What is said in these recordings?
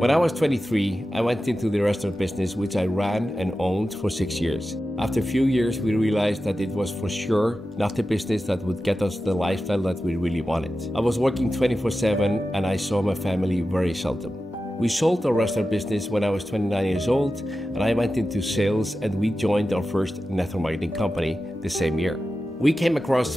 When I was 23, I went into the restaurant business, which I ran and owned for six years. After a few years, we realized that it was for sure not the business that would get us the lifestyle that we really wanted. I was working 24 7 and I saw my family very seldom. We sold our restaurant business when I was 29 years old, and I went into sales and we joined our first network marketing company the same year. We came across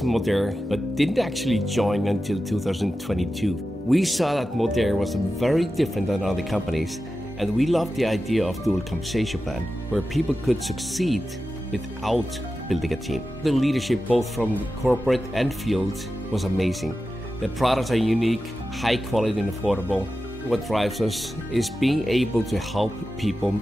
Modere, but didn't actually join until 2022. We saw that Modere was very different than other companies, and we loved the idea of dual compensation plan, where people could succeed without building a team. The leadership, both from corporate and field, was amazing. The products are unique, high quality, and affordable. What drives us is being able to help people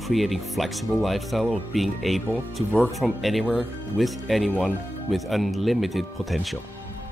creating flexible lifestyle or being able to work from anywhere with anyone with unlimited potential.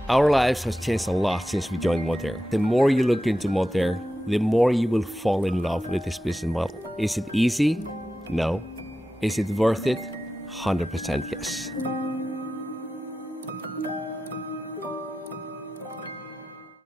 Our lives has changed a lot since we joined Modere. The more you look into Modere, the more you will fall in love with this business model. Is it easy? No. Is it worth it? 100% yes.